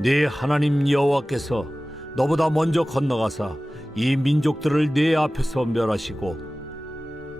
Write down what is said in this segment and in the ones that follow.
네 하나님 여호와께서 너보다 먼저 건너가사 이 민족들을 네 앞에서 멸하시고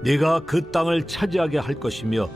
네가 그 땅을 차지하게 할 것이며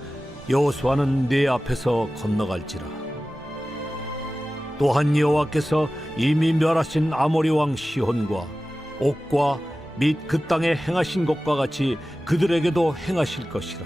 여호수아는 네 앞에서 건너갈지라. 또한 여호와께서 이미 멸하신 아모리 왕 시혼과 옥과 및 그 땅에 행하신 것과 같이 그들에게도 행하실 것이라.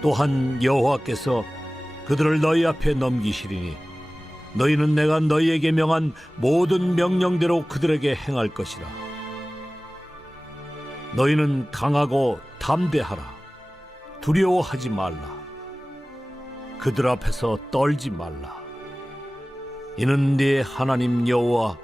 또한 여호와께서 그들을 너희 앞에 넘기시리니 너희는 내가 너희에게 명한 모든 명령대로 그들에게 행할 것이라. 너희는 강하고 담대하라. 두려워하지 말라. 그들 앞에서 떨지 말라. 이는 네 하나님 여호와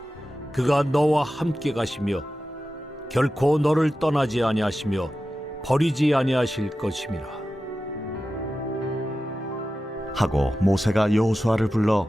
그가 너와 함께 가시며 결코 너를 떠나지 아니하시며 버리지 아니하실 것임이라. 하고 모세가 여호수아를 불러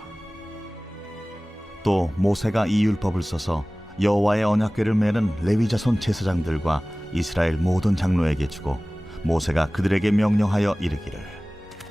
또 모세가 이 율법을 써서 여호와의 언약궤를 매는 레위 자손 제사장들과 이스라엘 모든 장로에게 주고 모세가 그들에게 명령하여 이르기를.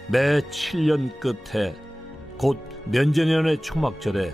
매 7년 끝에 곧 면제년의 초막절에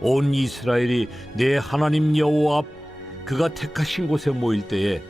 온 이스라엘이 내 하나님 여호와 앞 그가 택하신 곳에 모일 때에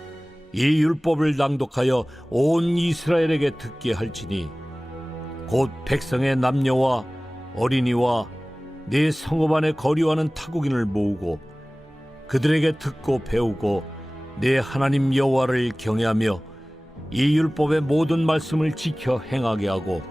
이 율법을 낭독하여 온 이스라엘에게 듣게 할지니 곧 백성의 남녀와 어린이와 네 성읍 안에 거리와는 타국인을 모으고 그들에게 듣고 배우고 내 하나님 여호와를 경외하며 이 율법의 모든 말씀을 지켜 행하게 하고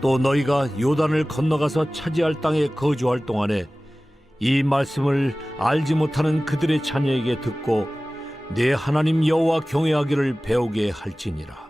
또 너희가 요단을 건너가서 차지할 땅에 거주할 동안에 이 말씀을 알지 못하는 그들의 자녀에게 듣고 내 하나님 여호와 경외하기를 배우게 할지니라.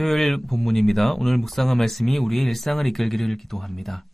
토요일 본문입니다. 오늘 묵상한 말씀이 우리의 일상을 이끌기를 기도합니다.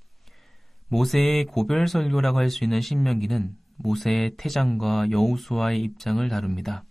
모세의 고별 설교라고 할 수 있는 신명기는 모세의 태장과 여우수와의 입장을 다룹니다.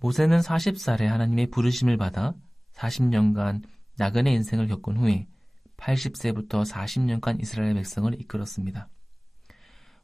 모세는 40살에 하나님의 부르심을 받아 40년간 나그네 인생을 겪은 후에 80세부터 40년간 이스라엘 백성을 이끌었습니다.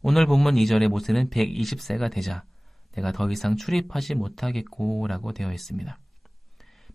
오늘 본문 2절에 모세는 120세가 되자 내가 더 이상 출입하지 못하겠고 라고 되어 있습니다.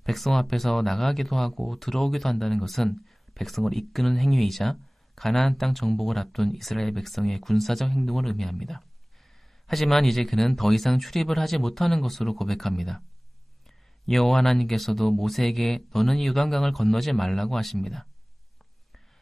백성 앞에서 나가기도 하고 들어오기도 한다는 것은 백성을 이끄는 행위이자 가나안 땅 정복을 앞둔 이스라엘 백성의 군사적 행동을 의미합니다. 하지만 이제 그는 더 이상 출입을 하지 못하는 것으로 고백합니다. 여호와 하나님께서도 모세에게 너는 이 요단강을 건너지 말라고 하십니다.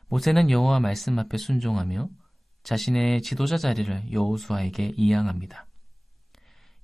모세는 여호와 말씀 앞에 순종하며 자신의 지도자 자리를 여호수아에게 이양합니다.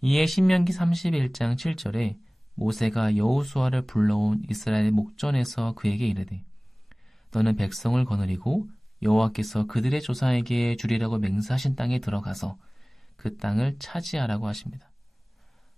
이에 신명기 31장 7절에 모세가 여호수아를 불러온 이스라엘 목전에서 그에게 이르되 너는 백성을 거느리고 여호와께서 그들의 조상에게 주리라고 맹세하신 땅에 들어가서 그 땅을 차지하라고 하십니다.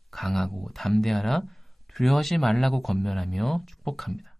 강하고 담대하라 두려워하지 말라고 권면하며 축복합니다.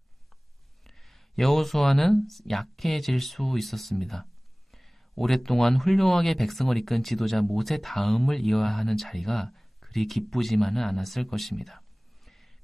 여호수아는 약해질 수 있었습니다. 오랫동안 훌륭하게 백성을 이끈 지도자 모세 다음을 이어야 하는 자리가 그리 기쁘지만은 않았을 것입니다.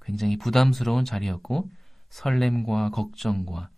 굉장히 부담스러운 자리였고 설렘과 걱정과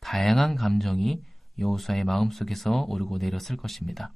다양한 감정이 여호수아의 마음속에서 오르고 내렸을 것입니다.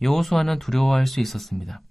여호수아는 두려워할 수 있었습니다.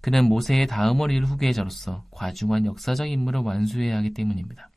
그는 모세의 다음을 이을 후계자로서 과중한 역사적 임무를 완수해야 하기 때문입니다.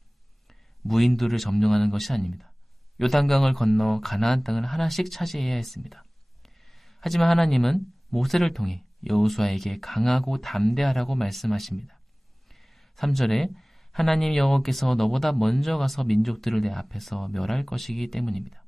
무인도를 점령하는 것이 아닙니다. 요단강을 건너 가나안 땅을 하나씩 차지해야 했습니다. 하지만 하나님은 모세를 통해 여호수아에게 강하고 담대하라고 말씀하십니다. 3절에 하나님 여호와께서 너보다 먼저 가서 민족들을 내 앞에서 멸할 것이기 때문입니다.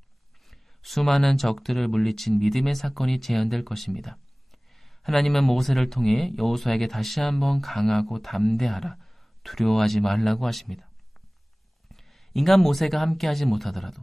수많은 적들을 물리친 믿음의 사건이 재현될 것입니다. 하나님은 모세를 통해 여호수아에게 다시 한번 강하고 담대하라, 두려워하지 말라고 하십니다. 인간 모세가 함께하지 못하더라도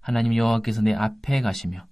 하나님 여호와께서 내 앞에 가시며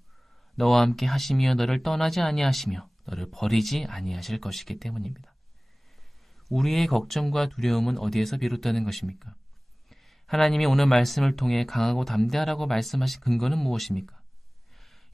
너와 함께 하시며 너를 떠나지 아니하시며 너를 버리지 아니하실 것이기 때문입니다. 우리의 걱정과 두려움은 어디에서 비롯되는 것입니까? 하나님이 오늘 말씀을 통해 강하고 담대하라고 말씀하신 근거는 무엇입니까?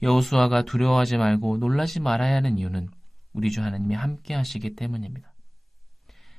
여호수아가 두려워하지 말고 놀라지 말아야 하는 이유는 우리 주 하나님이 함께 하시기 때문입니다.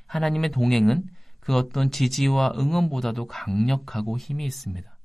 하나님의 동행은 그 어떤 지지와 응원보다도 강력하고 힘이 있습니다.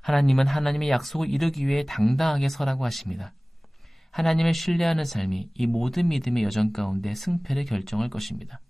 하나님은 하나님의 약속을 이루기 위해 당당하게 서라고 하십니다. 하나님을 신뢰하는 삶이 이 모든 믿음의 여정 가운데 승패를 결정할 것입니다.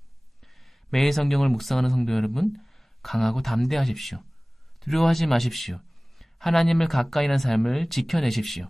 매일 성경을 묵상하는 성도 여러분, 강하고 담대하십시오. 두려워하지 마십시오. 하나님을 가까이 하는 삶을 지켜내십시오.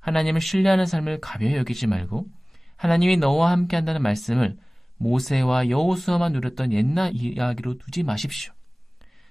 하나님을 신뢰하는 삶을 가벼이 여기지 말고 하나님이 너와 함께 한다는 말씀을 모세와 여호수아만 누렸던 옛날 이야기로 두지 마십시오.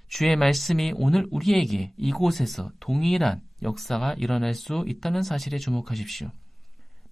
주의 말씀이 오늘 우리에게 이곳에서 동일한 역사가 일어날 수 있다는 사실에 주목하십시오.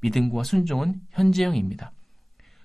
믿음과 순종은 현재형입니다.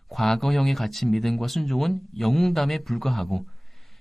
과거형에 갇힌 믿음과 순종은 영웅담에 불과하고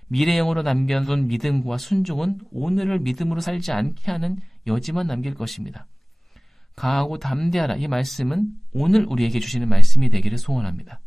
미래형으로 남겨둔 믿음과 순종은 오늘을 믿음으로 살지 않게 하는 여지만 남길 것입니다. 강하고 담대하라 이 말씀은 오늘 우리에게 주시는 말씀이 되기를 소원합니다.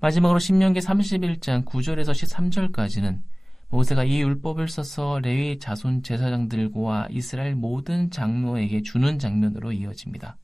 마지막으로 신명기 31장 9절에서 13절까지는 모세가 이 율법을 써서 레위 자손 제사장들과 이스라엘 모든 장로에게 주는 장면으로 이어집니다.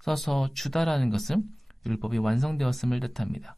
써서 주다라는 것은 율법이 완성되었음을 뜻합니다.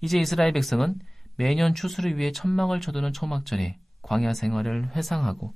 이제 이스라엘 백성은 매년 추수를 위해 천막을 쳐두는 초막절에 광야 생활을 회상하고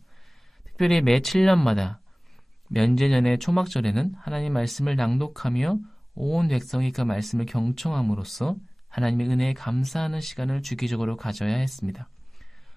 특별히 매 7년마다 면제년의 초막절에는 하나님 말씀을 낭독하며 온 백성이 그 말씀을 경청함으로써 하나님의 은혜에 감사하는 시간을 주기적으로 가져야 했습니다.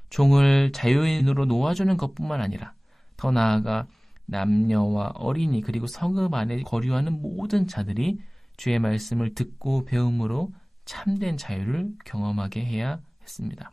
종을 자유인으로 놓아주는 것뿐만 아니라 더 나아가 남녀와 어린이 그리고 성읍 안에 거류하는 모든 자들이 주의 말씀을 듣고 배움으로 참된 자유를 경험하게 해야 했습니다.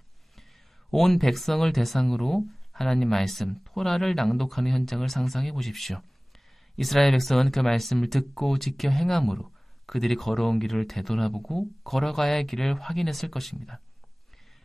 온 백성을 대상으로 하나님 말씀, 토라를 낭독하는 현장을 상상해 보십시오. 이스라엘 백성은 그 말씀을 듣고 지켜 행함으로 그들이 걸어온 길을 되돌아보고 걸어가야 할 길을 확인했을 것입니다.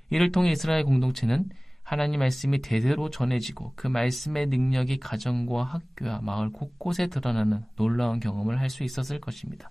이를 통해 이스라엘 공동체는 하나님 말씀이 대대로 전해지고 그 말씀의 능력이 가정과 학교와 마을 곳곳에 드러나는 놀라운 경험을 할 수 있었을 것입니다.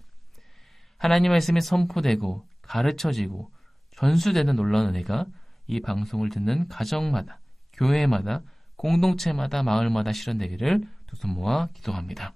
하나님 말씀이 선포되고 가르쳐지고 전수되는 놀라운 은혜가 이 방송을 듣는 가정마다, 교회마다, 공동체마다, 마을마다 실현되기를 두 손 모아 기도합니다.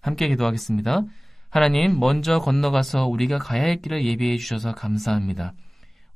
함께 기도하겠습니다. 하나님, 먼저 건너가서 우리가 가야 할 길을 예비해 주셔서 감사합니다.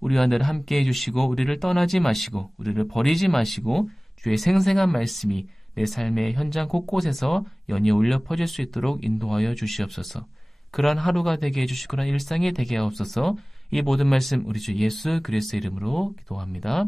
우리와 늘 함께 해주시고, 우리를 떠나지 마시고, 우리를 버리지 마시고, 주의 생생한 말씀이 내 삶의 현장 곳곳에서 연이 울려 퍼질 수 있도록 인도하여 주시옵소서. 그러한 하루가 되게 해주시고, 그런 일상이 되게 하옵소서. 이 모든 말씀 우리 주 예수 그리스도 이름으로 기도합니다.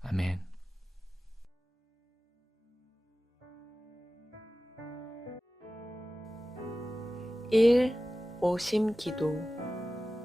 아멘. 일 오심 기도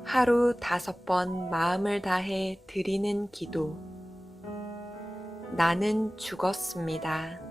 하루 다섯 번 마음을 다해 드리는 기도 나는 죽었습니다.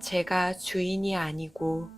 제가 주인이 아니고